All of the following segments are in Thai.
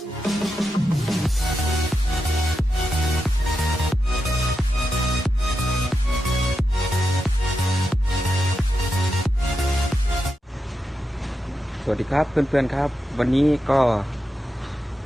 สวัสดีครับเพื่อนๆครับ วันนี้ก็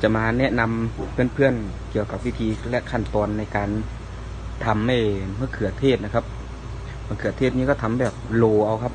จะมาแนะนำเพื่อนๆเกี่ยวกับวิธีและขั้นตอนในการทำให้มะเขือเทศนะครับมะเขือเทศนี้ก็ทำแบบโลเอาครับ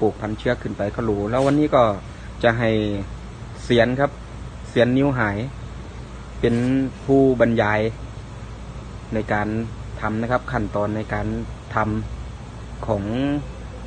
ปลูกพันเชื้อขึ้นไปก็โลแล้ววันนี้ก็จะให้เสียนครับ สียนนิ้วหาย เป็นผู้บรรยายในการทำนะครับ ขั้นตอนในการทำของ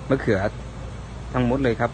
มะเขือทั้งหมดเลยครับ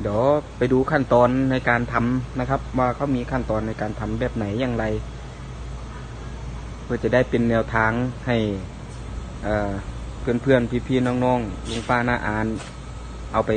เดี๋ยวไปดูขั้นตอนในการทำนะครับ ว่าเขามีขั้นตอนในการทำแบบไหนอย่างไร เพื่อจะได้เป็นแนวทางให้เพื่อนเพื่อนๆพี่ๆ น้องๆลุงป้าน้าอาน เอาไป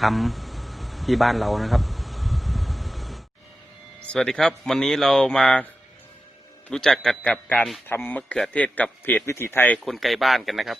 ทำ ที่บ้านเรานะครับ สวัสดีครับ วันนี้เรามารู้จักกันกับการทำมะเขือเทศกับเพจวิถีไทยคนไกลบ้านกันนะครับ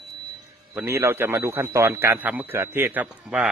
วันนี้เราจะมาดูขั้นตอนการทำมะเขือเทศครับว่า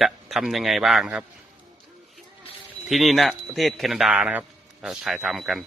จะทำยังไงบ้างนะครับ ที่นี่นะประเทศแคนาดานะครับเราถ่ายทำกัน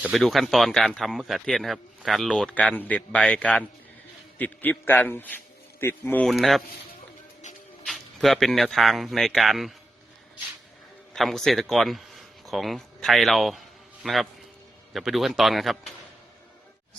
จะไปดูขั้นตอนการทำมะเขือเทศนะครับ การโหลดการเด็ดใบการติดกิฟการติดมูลนะครับ เพื่อเป็นแนวทางในการทำเกษตรกรของไทยเรานะครับ เดี๋ยวไปดูขั้นตอนกันครับ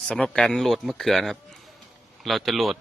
สำหรับการโหลดมะเขือนะครับ เราจะโหลด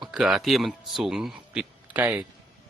มะเขือที่มันสูงติดใกล้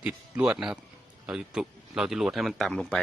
ติดลวดนะครับ เราจะเราจะโหลดให้มันต่ำลงไป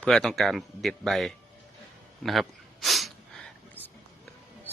เพื่อต้องการเด็ดใบนะครับ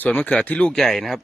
ส่วนมะเขือที่ลูกใหญ่นะครับ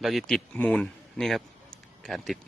เราจะติดมูลนี่ครับ การติด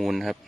มูลครับ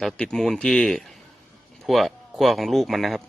เราติดมูลที่ขั้วขั้วของลูกมันนะครับ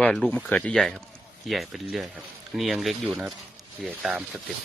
ว่าลูกมะเขือจะใหญ่ครับ ใหญ่ไปเรื่อยครับนี่ยังเล็กอยู่นะครับใหญ่ตามสเต็ป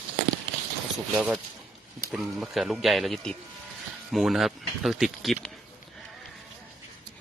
สุกแล้วก็เป็นมะเขือลูกใหญ่เราจะติดมูลนะครับเราติดกิฟ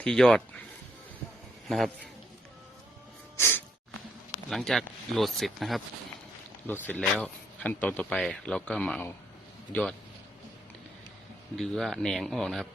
ที่ยอดนะครับ หลังจากโหลดเสร็จนะครับ โหลดเสร็จแล้วขั้นตอนต่อไปเราก็มาเอายอดหรือว่าแหนงออกนะครับ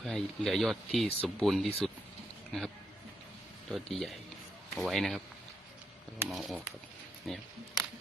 เพื่อให้เหลือยอดที่สมบูรณ์ที่สุดนะครับยอดที่ใหญ่เอาไว้นะครับแล้วก็มาอออกครับเนี่ย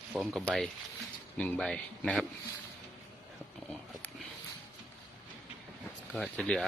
พร้อมกับใบหนึ่งใบนะครับก็จะเหลือ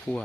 พั่ว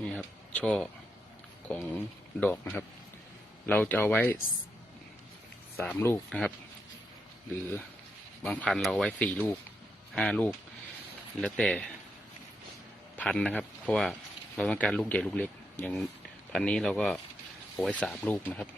นี่ครับช่อของดอกนะครับ เราจะเอาไว้สามลูกนะครับ หรือบางพันธุ์เราไว้สี่ลูก ห้าลูก แล้วแต่พันนะครับ เพราะว่าเราต้องการลูกใหญ่ลูกเล็ก อย่างพันนี้เราก็เอาไว้สามลูกนะครับ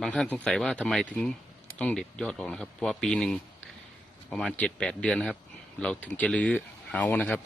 บางท่านสงสัยว่าทำไมถึงต้องเด็ดยอดออกนะครับ เพราะว่าปีหนึ่งประมาณเจ็ดแปดเดือนนะครับ เราถึงจะรื้อเฮานะครับ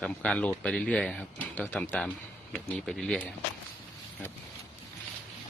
ทำการโหลดไปเรื่อยๆนะครับก็ทำตามแบบนี้ไปเรื่อยๆนะครับ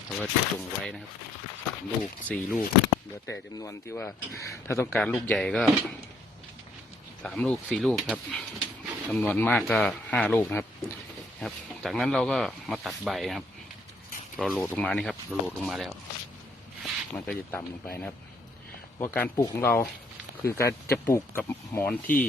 เราก็จะส่งไว้นะครับสามลูกสี่ลูกเหลือแต่จำนวนที่ว่าถ้าต้องการลูกใหญ่ก็สามลูกสี่ลูกครับจำนวนมากก็ห้าลูกครับครับ จากนั้นเราก็มาตัดใบครับ เราโหลดลงมานี่ครับเราโหลดลงมาแล้ว มันก็จะต่ำลงไปนะครับ ว่าการปลูกของเราคือการจะปลูกกับหมอนที่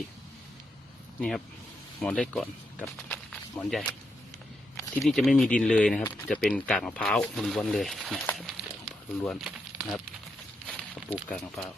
นี่ครับ หมอนเล็กก่อนกับหมอนใหญ่ ที่นี่จะไม่มีดินเลยนะครับ จะเป็นกากมะพร้าวล้วนๆเลยนะครับกากมะพร้าวล้วนๆนะครับปลูกกากมะพร้าว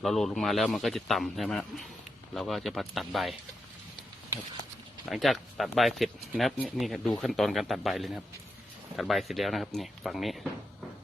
เราโหลดลงมาแล้วมันก็จะต่ำใช่ไหมครับเราก็จะมาตัดใบ หลังจากตัดใบเสร็จนะครับนี่ดูขั้นตอนการตัดใบเลยนะครับ ตัดใบเสร็จแล้วนะครับนี่ฝั่งนี้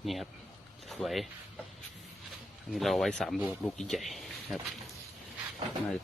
นี่ครับสวยอันนี้เราไว้สามลูกลูกใหญ่ครับน่าจะ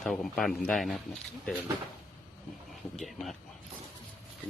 เท่ากับป้านผมได้นะครับเนี่ยแต่ละลูกลูกใหญ่มาก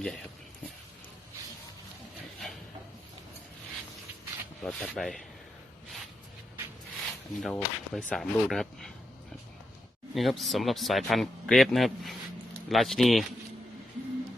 ใหญ่ครับ เราตัดใบอันเราไว้สามลูกนะครับ นี่ครับสำหรับสายพันธุ์เกรดนะครับ ราชนี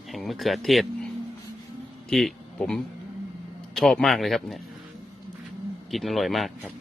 แห่งมะเขือเทศ ที่ผมชอบมากเลยครับเนี่ย กินอร่อยมากครับ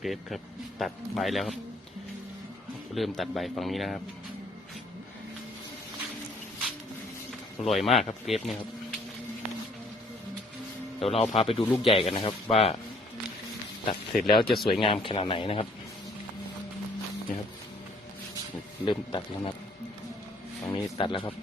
เกรดครับ ตัดใบแล้วครับ เริ่มตัดใบฝั่งนี้แล้วครับ อร่อยมากครับเกรฟเนี่ครับ เดี๋ยวเราพาไปดูลูกใหญ่กันนะครับ ว่าตัดเสร็จแล้วจะสวยงามขนาดไหนนะครับนี่ครับ เริ่มตัดแล้วนะครับตรงนี้ตัดแล้วครับ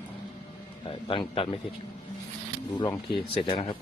ตั้งตัดไม่เสร็จดูลองทีเสร็จแล้วนะครับ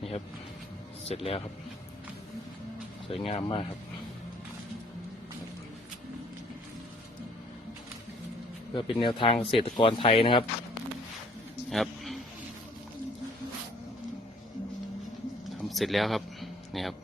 นี่ครับ เสร็จแล้วครับ สวยงามมากครับ เพื่อเป็นแนวทางเกษตรกรไทยนะครับทำเสร็จแล้วครับนี่ครับ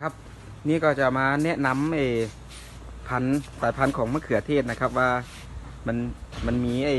ครับนี่ก็จะมาแนะนำเออพันธุ์สายพันธุ์ของมะเขือเทศนะครับว่ามันมันมีไอ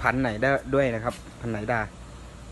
พันธุ์ไหนได้ด้วยนะครับ พันธุ์ไหนได้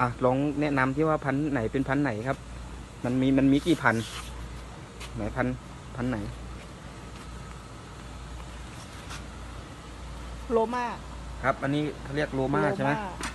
อะลองแนะนำที่ว่าพันธุ์ไหนเป็นพันธุ์ไหนครับ มันมีมันมีกี่พันธุ์ไหนพันธุ์พันธุ์ไหน โลมาครับ อันนี้เขาเรียกโลมาใช่ไหมโล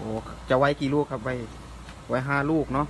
โอ้จะไว้กี่ลูกครับไว้ไว้ห้าลูกเนาะ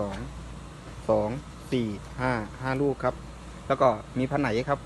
สองสองสี่ห้าห้าลูกครับ แล้วก็มีพันธุ์ไหนครับ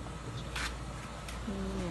นี่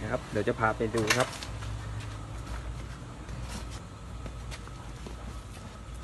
นะครับ เดี๋ยวจะพาไปดูครับ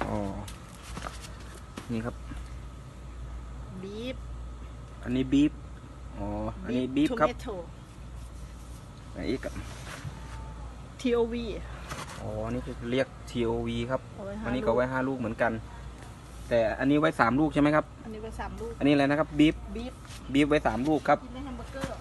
อ๋อนี่ครับบีฟอันนี้บีฟอ๋ออันนี้บีฟครับทูเมโตอันนี้กับทีโอวีอ๋อ นี่คือเรียก TOV ครับเอาไว้อัห้านนี้ก็ไว้ห้าลูกเหมือนกัน แต่อันนี้ไว้สามลูกใช่ไหมครับ อันนี้ไว้สามลูก อันนี้อะไรนะครับบีฟบีฟบีฟไว้สามลูกครับกินในแฮมเบอร์เกอร์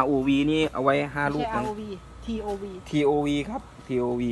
ROV นี่เอาไว้ห้าไม่ลูกใช่เหมือน ROV TOV TOV ครับ TOV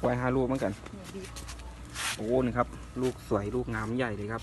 ไว้ห้าลูกเหมือนกันเนี่ยบีฟโอ้นี่ครับ ลูกสวยลูกงามใหญ่เลยครับ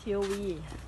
ทีโอวีอั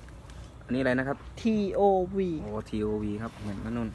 นนี้อะไรนะครับทีโอวีโอ้ TOV ครับเหมือนนั่นนู่น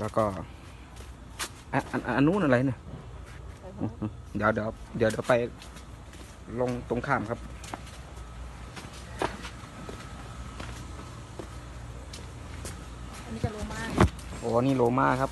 แล้วก็อะอันอันอันนู้นอะไรเนี่ยเดี๋ยวเดี๋ยวเดี๋ยวเดี๋ยวไปลงตรงข้ามครับ อันนี้จะโลมาโอ้นี่โลมาครับ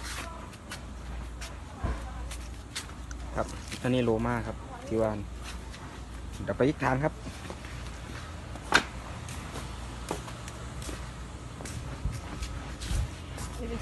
ครับอันนี้โลมาครับที่วานเดี๋ยวไปอีกทางครับ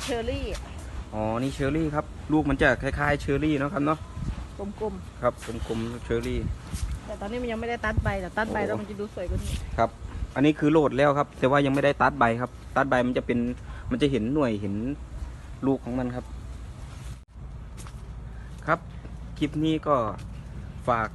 เป็นเชอร์รี่อ๋อ นี่เชอร์รี่ครับ ลูกมันจะคล้ายๆเชอร์รี่เนาะครับเนาะ กลมครับกลมๆเชอร์รี่ ๆ แต่ตอนนี้มันยังไม่ได้ตัดใบแต่ตัดใบโอ้ แล้วมันจะดูสวยกว่านี้ครับ อันนี้คือโหลดแล้วครับ แต่ว่ายังไม่ได้ตัดใบครับ ตัดใบมันจะเป็น มันจะเห็นหน่วยเห็นลูกของมันครับ ครับ คลิปนี้ก็ฝาก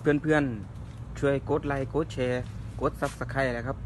เพื่อนๆ ช่วยกดไลค์ กดแชร์ กดซับสไครต์นะครับ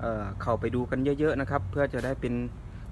เอ่อ เข้าไปดูกันเยอะๆนะครับ เพื่อจะได้เป็น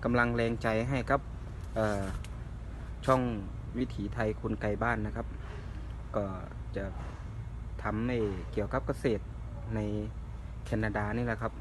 กำลังแรงใจให้กับช่องวิถีไทยคนไกลบ้านนะครับ ก็จะทำให้เกี่ยวกับเกษตรในแคนาดานี่แหละครับ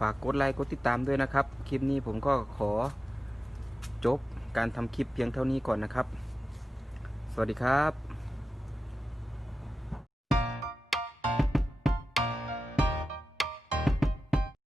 ฝากกดไลค์กดติดตามด้วยนะครับ คลิปนี้ผมก็ขอจบการทำคลิปเพียงเท่านี้ก่อนนะครับ สวัสดีครับ